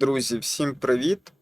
Друзі, всім привіт!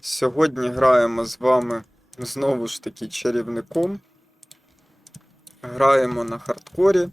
Сьогодні граємо з вами знову ж таки чарівником. Граємо на хардкорі.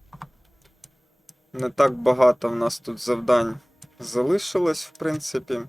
Не так багато в нас тут завдань залишилось, в принципі.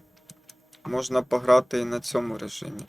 Можна пограти і на цьому режимі.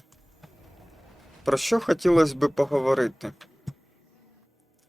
Про що хотілося би поговорити?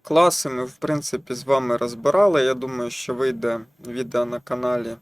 Класи ми, в принципі, з вами розбирали. Я думаю, що вийде відео на каналі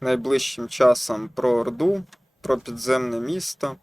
найближчим часом про Орду, про підземне місто.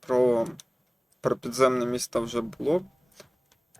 Про, про підземне місто вже було.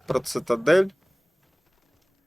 Про цитадель.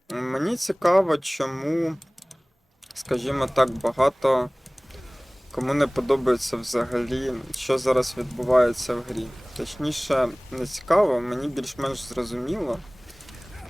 Мені цікаво, чому, скажімо так, багато кому не подобається взагалі, що зараз відбувається в грі. Точніше, не цікаво, мені більш-менш зрозуміло.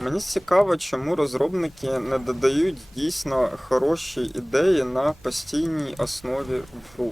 Мені цікаво, чому розробники не додають дійсно хороші ідеї на постійній основі в гру.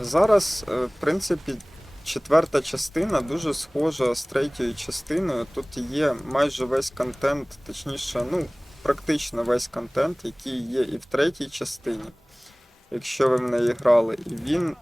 Зараз, е, в принципі, четверта частина дуже схожа з третьою частиною. Тут є майже весь контент, точніше, ну, практично весь контент, який є і в третій частині, якщо ви в неї грали. І він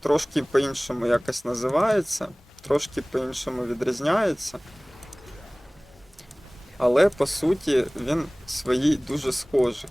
трошки по-іншому якось називається, трошки по-іншому відрізняється. Але по суті він своїй дуже схожий.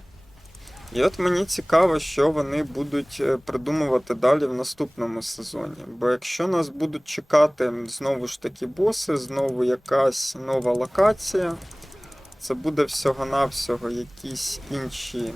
І от мені цікаво, що вони будуть е, придумувати далі в наступному сезоні. Бо якщо нас будуть чекати знову ж таки боси, знову якась нова локація, це буде всього-навсього якісь інші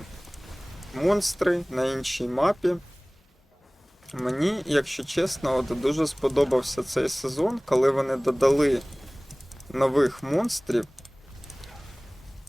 монстри на іншій мапі. Мені, якщо чесно, от дуже сподобався цей сезон, коли вони додали нових монстрів.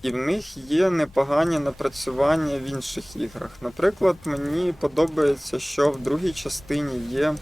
І в них є непогані напрацювання в інших іграх. Наприклад, мені подобається, що в другій частині є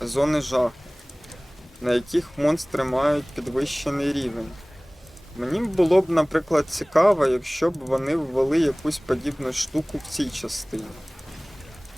зони жаху, на яких монстри мають підвищений рівень. Мені було б, наприклад, цікаво, якщо б вони ввели якусь подібну штуку в цій частині.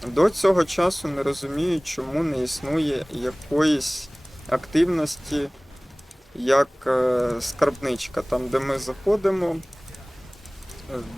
До цього часу не розумію, чому не існує якоїсь активності, як е, скарбничка, там, де ми заходимо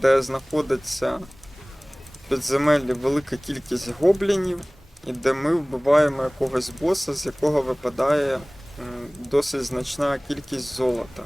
де знаходиться в підземеллі велика кількість гоблінів, і де ми вбиваємо якогось боса, з якого випадає досить значна кількість золота.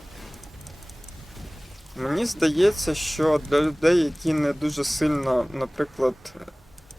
Мені здається, що для людей, які не дуже сильно, наприклад,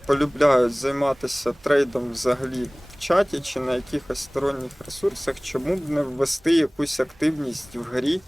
полюбляють займатися трейдом взагалі в чаті чи на якихось сторонніх ресурсах, чому б не ввести якусь активність в грі,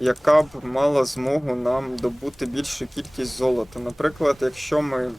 яка б мала змогу нам добути більшу кількість золота. Наприклад, якщо ми,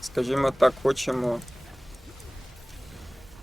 скажімо так, хочемо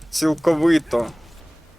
цілковито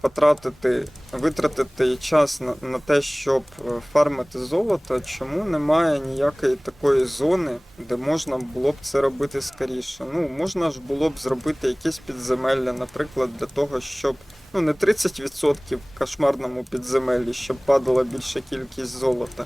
потратити, витратити час на, на те, щоб е, фармити золото, чому немає ніякої такої зони, де можна було б це робити скоріше? Ну, можна ж було б зробити якесь підземелля, наприклад, для того, щоб ну не 30% в кошмарному підземеллі, щоб падала більша кількість золота.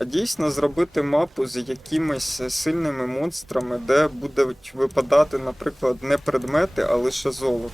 А дійсно зробити мапу з якимись сильними монстрами, де будуть випадати, наприклад, не предмети, а лише золото.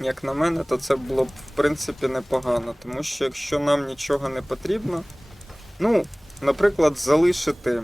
Як на мене, то це було б в принципі непогано, тому що якщо нам нічого не потрібно, ну, наприклад, залишити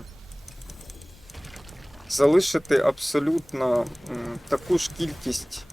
залишити абсолютно м, таку ж кількість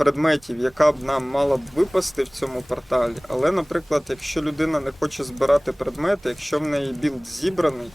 предметів, яка б нам мала б випасти в цьому порталі. Але, наприклад, якщо людина не хоче збирати предмети, якщо в неї білд зібраний,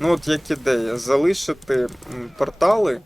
ну от як ідея, залишити портали,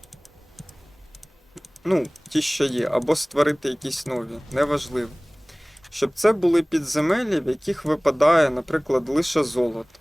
ну, ті, що є, або створити якісь нові, неважливо. Щоб це були підземелі, в яких випадає, наприклад, лише золото.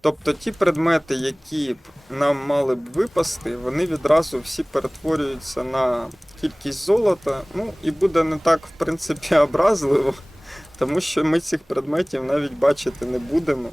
Тобто ті предмети, які нам мали б випасти, вони відразу всі перетворюються на кількість золота. Ну і буде не так, в принципі, образливо, тому що ми цих предметів навіть бачити не будемо.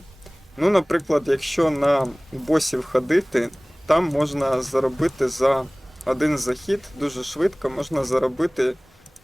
Ну, наприклад, якщо на босів ходити, там можна заробити за один захід дуже швидко, можна заробити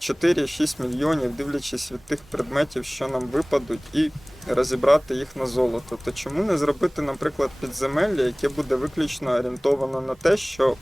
4-6 мільйонів, дивлячись від тих предметів, що нам випадуть, і розібрати їх на золото. То чому не зробити, наприклад, підземелля, яке буде виключно орієнтовано на те, що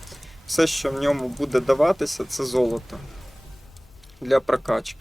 все, що в ньому буде даватися, це золото для прокачки.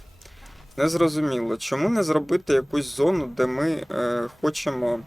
Незрозуміло, чому не зробити якусь зону, де ми е, хочемо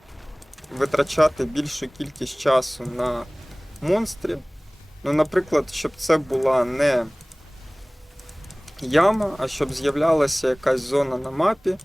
витрачати більшу кількість часу на монстрів. Ну, наприклад, щоб це була не яма, а щоб з'являлася якась зона на мапі,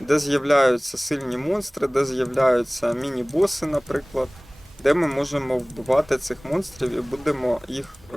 де з'являються сильні монстри, де з'являються міні-боси, наприклад, де ми можемо вбивати цих монстрів і будемо їх е,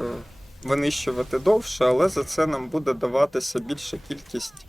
винищувати довше, але за це нам буде даватися більша кількість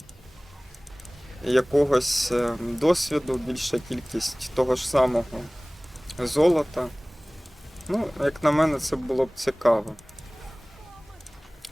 якогось е, досвіду, більша кількість того ж самого золота. Ну, як на мене, це було б цікаво.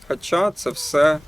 Хоча це все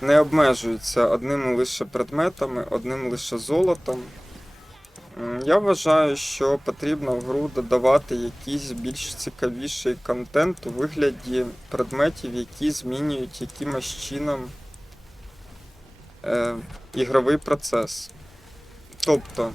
не обмежується одним лише предметами, одним лише золотом. Я вважаю, що потрібно в гру додавати якийсь більш цікавіший контент у вигляді предметів, які змінюють якимось чином е, ігровий процес. Тобто,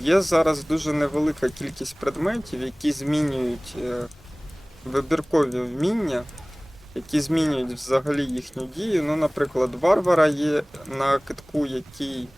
є зараз дуже невелика кількість предметів, які змінюють е, вибіркові вміння, які змінюють взагалі їхню дію. Ну, наприклад, варвара є на китку, який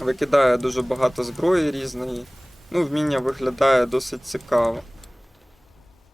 викидає дуже багато зброї різної. Ну, вміння виглядає досить цікаво.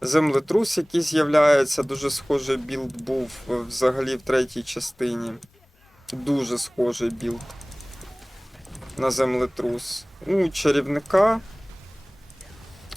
Землетрус, який з'являється, дуже схожий білд був взагалі в третій частині. Дуже схожий білд на землетрус. У чарівника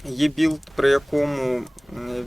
є білд, при якому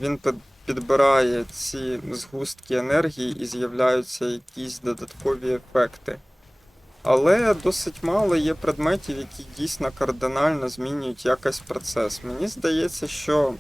він підбирає ці згустки енергії і з'являються якісь додаткові ефекти. Але досить мало є предметів, які дійсно кардинально змінюють якось процес. Мені здається, що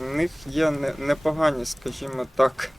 в них є непогані, скажімо так,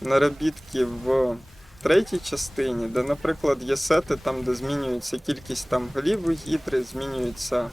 наробітки в третій частині, де, наприклад, є сети, там, де змінюється кількість там голів у гідри, змінюється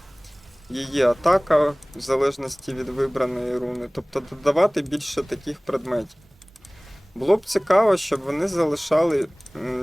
її атака в залежності від вибраної руни. Тобто додавати більше таких предметів. Було б цікаво, щоб вони залишали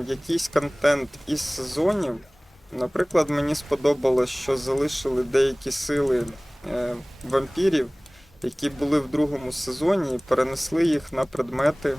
якийсь контент із сезонів. Наприклад, мені сподобалось, що залишили деякі сили е, вампірів, які були в другому сезоні, і перенесли їх на предмети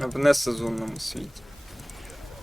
в несезонному світі.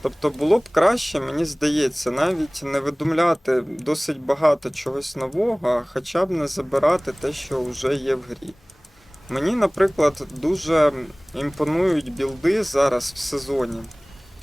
Тобто було б краще, мені здається, навіть не видумляти досить багато чогось нового, а хоча б не забирати те, що вже є в грі. Мені, наприклад, дуже імпонують білди зараз в сезоні.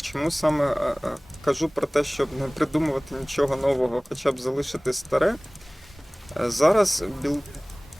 Чому саме е, е, кажу про те, щоб не придумувати нічого нового, хоча б залишити старе. Е, Зараз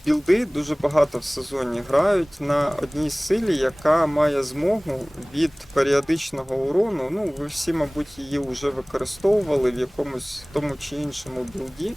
білди дуже багато в сезоні грають на одній силі, яка має змогу від періодичного урону. Ну, ви всі, мабуть, її вже використовували в якомусь тому чи іншому білді,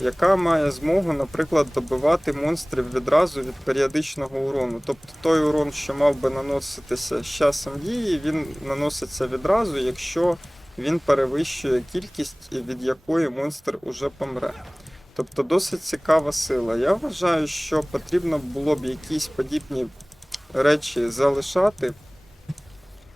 яка має змогу, наприклад, добивати монстрів відразу від періодичного урону. Тобто той урон, що мав би наноситися з часом дії, він наноситься відразу, якщо він перевищує кількість, від якої монстр уже помре. Тобто досить цікава сила. Я вважаю, що потрібно було б якісь подібні речі залишати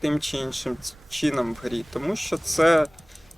тим чи іншим чином в грі, тому що це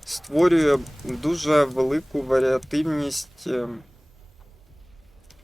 створює дуже велику варіативність е,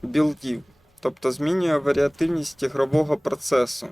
білдів, тобто змінює варіативність ігрового процесу.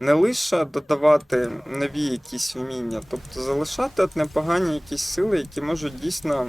Не лише додавати нові якісь вміння, тобто залишати непогані якісь сили, які можуть дійсно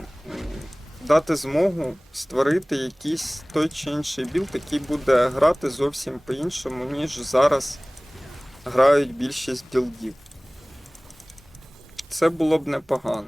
дати змогу створити якийсь той чи інший білд, який буде грати зовсім по-іншому, ніж зараз грають більшість білдів. Це було б непогано.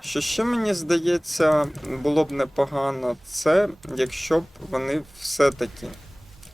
Що ще мені здається, було б непогано, це якщо б вони все-таки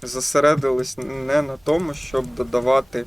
зосередились не на тому, щоб додавати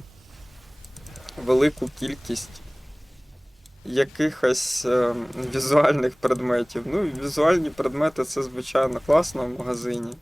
велику кількість якихось е, візуальних предметів. Ну, візуальні предмети це, звичайно, класно в магазині.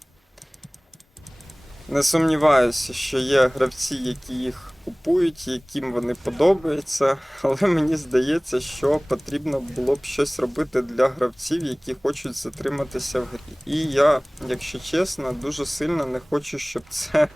Не сумніваюся, що є гравці, які їх купують, яким вони подобаються, але мені здається, що потрібно було б щось робити для гравців, які хочуть затриматися в грі. І я, якщо чесно, дуже сильно не хочу, щоб це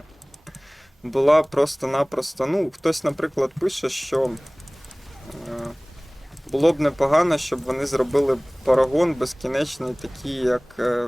була просто-напросто. Ну, хтось, наприклад, пише, що е, було б непогано, щоб вони зробили парагон безкінечний, такий, як е,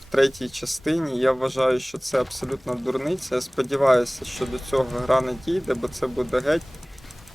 в третій частині. Я вважаю, що це абсолютно дурниця. Я сподіваюся, що до цього гра не дійде, бо це буде геть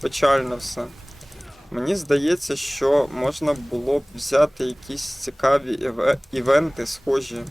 печально все. Мені здається, що можна було б взяти якісь цікаві іве- івенти, схожі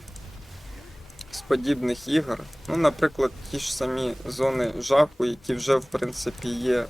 з подібних ігор. Ну, наприклад, ті ж самі зони жаху, які вже в принципі є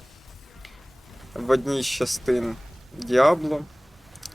в одній з частин Діабло,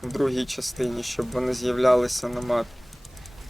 в другій частині, щоб вони з'являлися на мапі.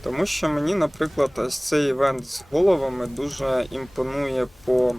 Тому що мені, наприклад, ось цей івент з головами дуже імпонує по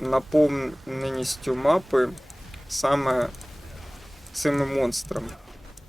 наповненістю мапи саме цими монстрами.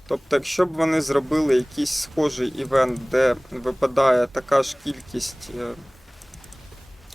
Тобто, якщо б вони зробили якийсь схожий івент, де випадає така ж кількість е,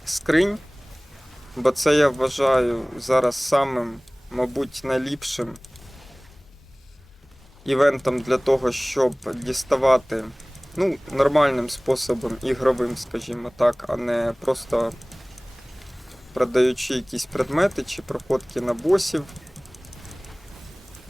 скринь, бо це я вважаю зараз самим, мабуть, найліпшим івентом для того, щоб діставати ну, нормальним способом, ігровим, скажімо так, а не просто продаючи якісь предмети чи проходки на босів.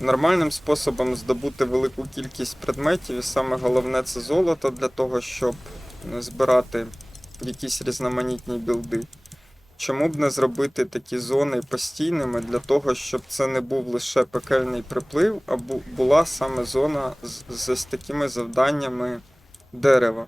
Нормальним способом здобути велику кількість предметів, і саме головне це золото для того, щоб е, збирати якісь різноманітні білди. Чому б не зробити такі зони постійними для того, щоб це не був лише пекельний приплив, а була саме зона з, з, такими завданнями дерева.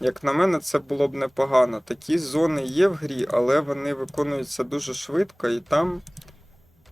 Як на мене, це було б непогано. Такі зони є в грі, але вони виконуються дуже швидко, і там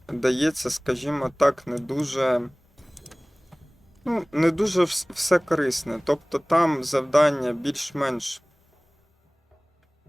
дається, скажімо так, не дуже. Ну, не дуже все корисне. Тобто там завдання більш-менш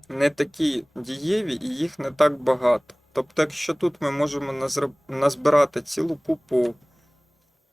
не такі дієві і їх не так багато. Тобто, якщо тут ми можемо назбирати цілу купу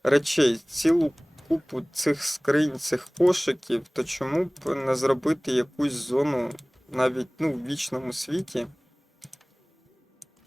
речей, цілу купу цих скринь, цих кошиків, то чому б не зробити якусь зону навіть ну, в вічному світі?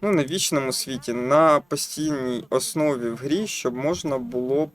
Ну, в вічному світі, на постійній основі в грі, щоб можна було б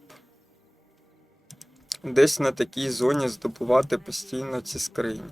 десь на такій зоні здобувати постійно ці скрині.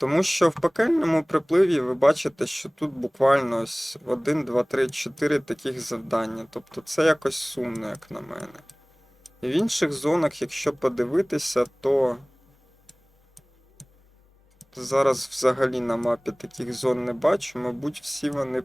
Тому що в пекельному припливі ви бачите, що тут буквально ось 1, 2, 3, 4 таких завдання. Тобто це якось сумно, як на мене. І в інших зонах, якщо подивитися, то зараз взагалі на мапі таких зон не бачу. Мабуть, всі вони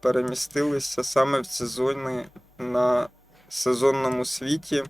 перемістилися саме в ці зони на сезонному світі.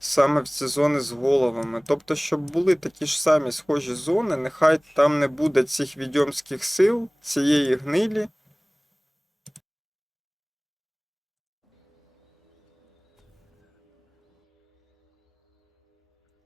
Саме в ці зони з головами. Тобто, щоб були такі ж самі схожі зони, нехай там не буде цих відьомських сил, цієї гнилі.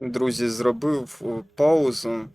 Друзі, зробив паузу.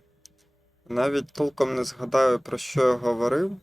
Навіть толком не згадаю, про що я говорив.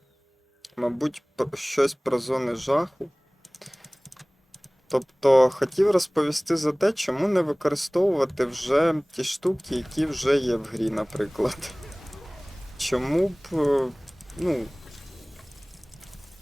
Мабуть, про щось про зони жаху. Тобто хотів розповісти за те, чому не використовувати вже ті штуки, які вже є в грі, наприклад. Чому б, е, ну,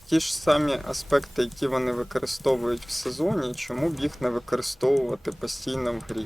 ті ж самі аспекти, які вони використовують в сезоні, чому б їх не використовувати постійно в грі?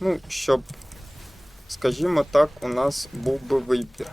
Ну, щоб, скажімо так, у нас був би вибір.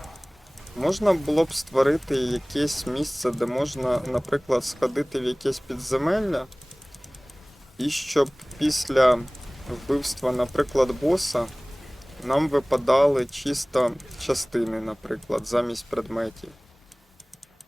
Можна було б створити якесь місце, де можна, наприклад, сходити в якесь підземелля, і щоб після вбивства, наприклад, боса, нам випадали чисто частини, наприклад, замість предметів.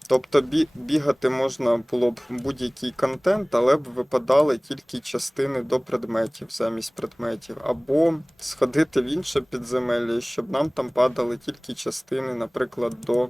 Тобто бігати можна було б будь-який контент, але б випадали тільки частини до предметів замість предметів. Або сходити в інше підземелля, щоб нам там падали тільки частини, наприклад, до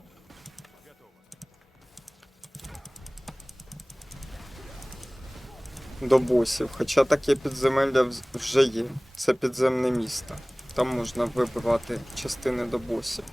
до босів. Хоча таке підземелля вже є. Це підземне місто. Там можна вибивати частини до босів.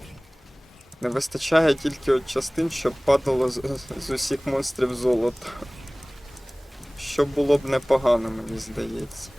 Не вистачає тільки от частин, щоб падало з, з усіх монстрів золото. Що було б непогано, мені здається.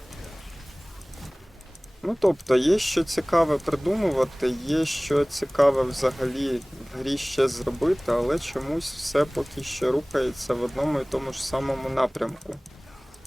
Ну тобто, є що цікаве придумувати, є що цікаве взагалі в грі ще зробити, але чомусь все поки що рухається в одному і тому ж самому напрямку.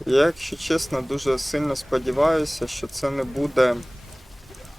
Я, якщо чесно, дуже сильно сподіваюся, що це не буде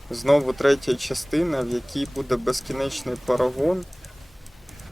знову третя частина, в якій буде безкінечний парагон.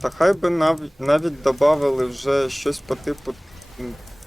Та хай би навіть, навіть додали вже щось по типу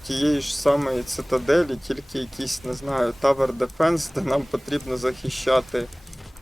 тієї ж самої цитаделі, тільки якийсь, не знаю, Tower Defense, де нам потрібно захищати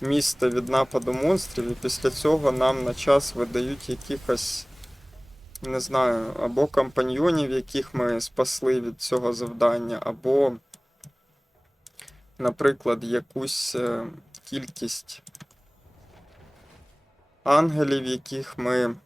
місто від нападу монстрів, і після цього нам на час видають якихось не знаю, або компаньйонів, яких ми спасли від цього завдання, або, наприклад, якусь е, кількість ангелів, яких ми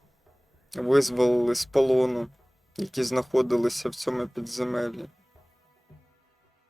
визволили з полону, які знаходилися в цьому підземеллі.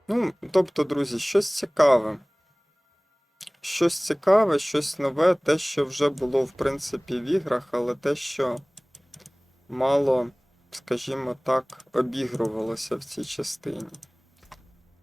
Ну, тобто, друзі, щось цікаве. Щось цікаве, щось нове, те, що вже було, в принципі, в іграх, але те, що мало, скажімо так, обігрувалося в цій частині.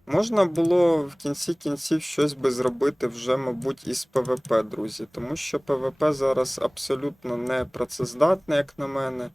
Можна було в кінці кінців щось би зробити вже, мабуть, із ПВП, друзі, тому що ПВП зараз абсолютно не працездатне, як на мене.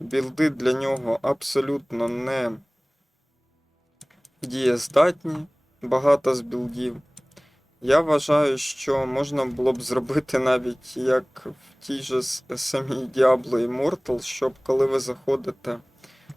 Білди для нього абсолютно не дієздатні, багато з білдів. Я вважаю, що можна було б зробити навіть як в тій же самій Diablo Immortal, щоб коли ви заходите.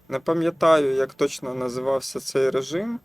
Не пам'ятаю, як точно називався цей режим,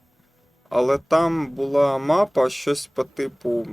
але там була мапа щось по типу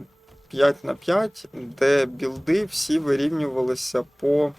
5 на 5, де білди всі вирівнювалися по,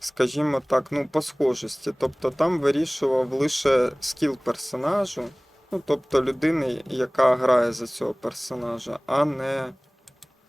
скажімо так, ну, по схожості. Тобто там вирішував лише скіл персонажу. Ну, тобто людини, яка грає за цього персонажа, а не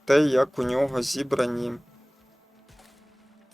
те, як у нього зібрані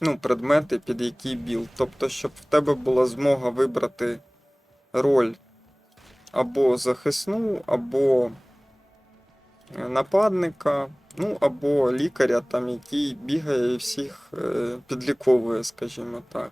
ну, предмети, під який білд. Тобто, щоб в тебе була змога вибрати роль або захисну, або е, нападника, ну, або лікаря, там, який бігає і всіх е, підліковує, скажімо так.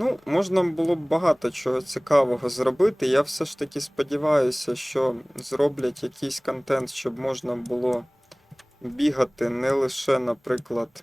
Ну, можна було б багато чого цікавого зробити. Я все ж таки сподіваюся, що зроблять якийсь контент, щоб можна було бігати не лише, наприклад,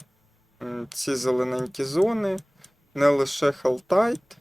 ці зелененькі зони, не лише Helltide,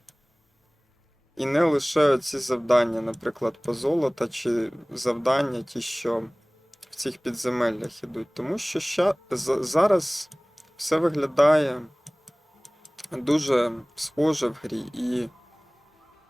і не лише ці завдання, наприклад, по золота, чи завдання, ті, що в цих підземеллях ідуть. Тому що ща, зараз все виглядає дуже схоже в грі і,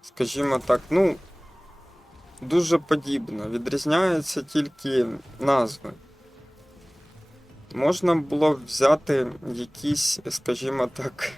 скажімо так, ну, дуже подібно. Відрізняються тільки назви. Можна було б взяти якісь, скажімо так,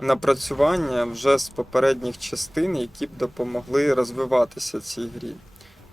напрацювання вже з попередніх частин, які б допомогли розвиватися цій грі.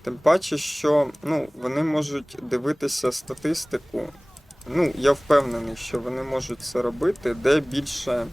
Тим паче, що ну, вони можуть дивитися статистику Ну, я впевнений, що вони можуть це робити, де більше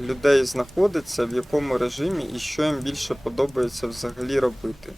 людей знаходиться, в якому режимі і що їм більше подобається взагалі робити.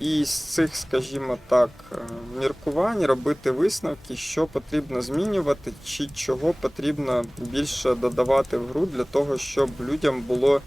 І з цих, скажімо так, е, міркувань робити висновки, що потрібно змінювати, чи чого потрібно більше додавати в гру для того, щоб людям було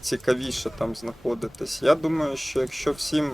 цікавіше там знаходитись. Я думаю, що якщо всім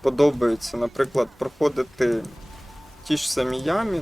подобається, наприклад, проходити ті ж самі ямі,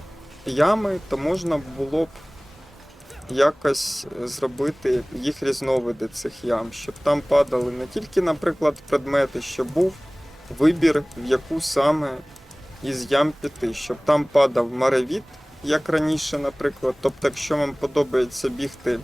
ями, то можна було б якось зробити їх різновиди цих ям, щоб там падали не тільки, наприклад, предмети, щоб був вибір, в яку саме із ям піти, щоб там падав маревіт, як раніше, наприклад. Тобто, якщо вам подобається бігти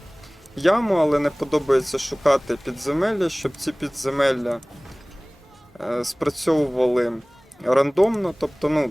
яму, але не подобається шукати підземелля, щоб ці підземелля е, спрацьовували рандомно, тобто, ну,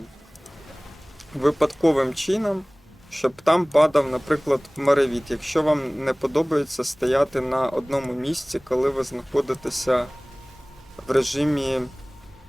випадковим чином, щоб там падав, наприклад, маревіт. Якщо вам не подобається стояти на одному місці, коли ви знаходитеся в режимі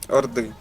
Орди.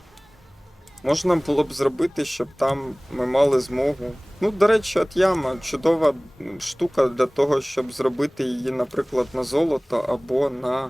Можна було б зробити, щоб там ми мали змогу. Ну, до речі, от яма чудова штука для того, щоб зробити її, наприклад, на золото або на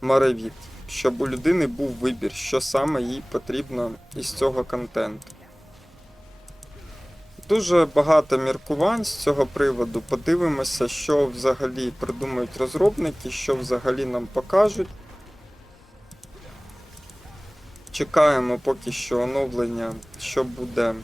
маревіт. Щоб у людини був вибір, що саме їй потрібно із цього контенту. Дуже багато міркувань з цього приводу. Подивимося, що взагалі придумають розробники, що взагалі нам покажуть. Чекаємо поки що оновлення, що буде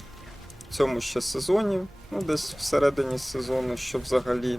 в цьому ще сезоні, ну десь всередині сезону, що взагалі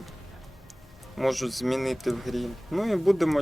можуть змінити в грі. Ну і будемо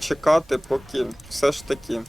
чекати, поки все ж таки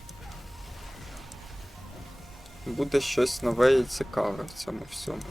буде щось нове і цікаве в цьому всьому.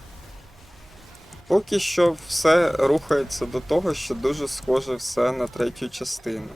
Поки що все рухається до того, що дуже схоже все на третю частину.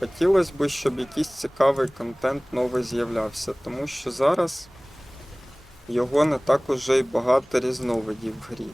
Хотілося б, щоб якийсь цікавий контент новий з'являвся, тому що зараз його не так уже й багато різновидів в грі.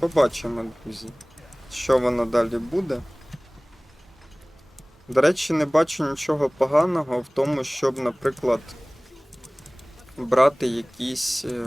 Побачимо, друзі, що воно далі буде. До речі, не бачу нічого поганого в тому, щоб, наприклад, брати якісь, е,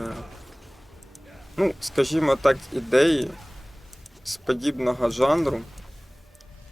ну, скажімо так, ідеї з подібного жанру.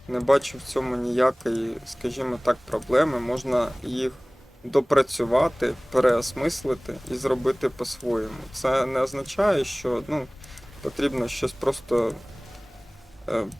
Не бачу в цьому ніякої, скажімо так, проблеми. Можна їх допрацювати, переосмислити і зробити по-своєму. Це не означає, що ну, потрібно щось просто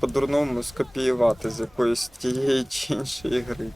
по-дурному скопіювати з якоїсь тієї чи іншої гри.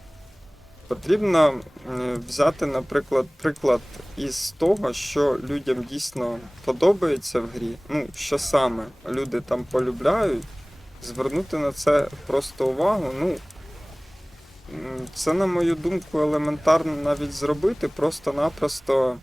Потрібно е, взяти, наприклад, приклад із того, що людям дійсно подобається в грі. Ну, що саме люди там полюбляють, звернути на це просто увагу. Ну, це, на мою думку, елементарно навіть зробити, просто-напросто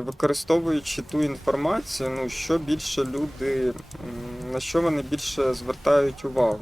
використовуючи ту інформацію, ну, що більше люди, на що вони більше звертають увагу.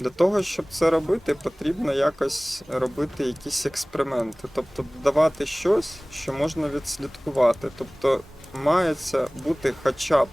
Для того, щоб це робити, потрібно якось робити якісь експерименти, тобто додавати щось, що можна відслідкувати. Тобто мається бути хоча б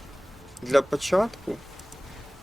для початку,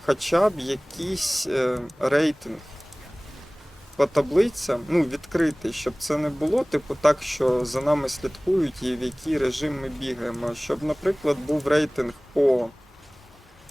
хоча б якийсь е, рейтинг по таблицям, ну, відкритий, щоб це не було, типу, так, що за нами слідкують і в який режим ми бігаємо. Щоб, наприклад, був рейтинг по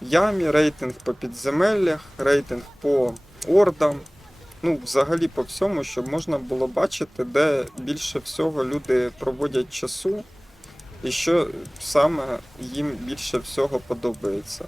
ямі, рейтинг по підземеллях, рейтинг по ордам. Ну, взагалі по всьому, щоб можна було бачити, де більше всього люди проводять часу, і що саме їм більше всього подобається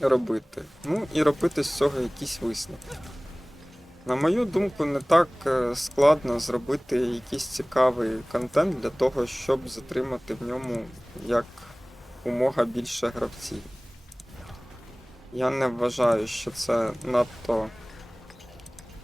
робити. Ну і робити з цього якісь висновки. На мою думку, не так е, складно зробити якийсь цікавий контент для того, щоб затримати в ньому як умога більше гравців. Я не вважаю, що це надто,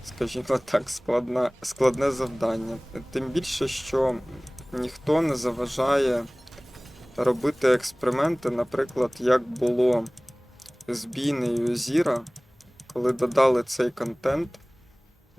скажімо так, складне, складне завдання. Тим більше, що ніхто не заважає робити експерименти, наприклад, як було з бійнею Зіра, коли додали цей контент.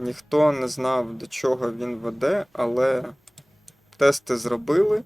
Ніхто не знав, до чого він веде, але тести зробили.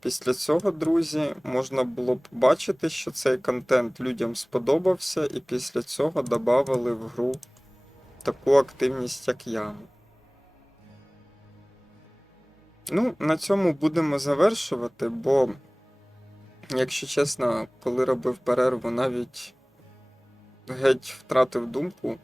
Після цього, друзі, можна було побачити, що цей контент людям сподобався, і після цього додали в гру таку активність, як я. Ну, на цьому будемо завершувати, бо, якщо чесно, коли робив перерву, навіть геть втратив думку,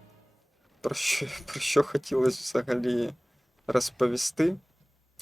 про що, про що хотілося взагалі розповісти.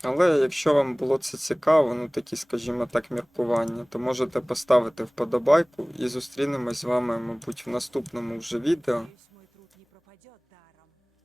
Але якщо вам було це цікаво, ну такі, скажімо так, міркування, то можете поставити вподобайку і зустрінемось з вами, мабуть, в наступному вже відео.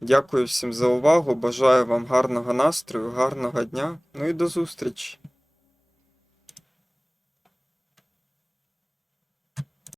Дякую всім за увагу. Бажаю вам гарного настрою, гарного дня. Ну і до зустрічі!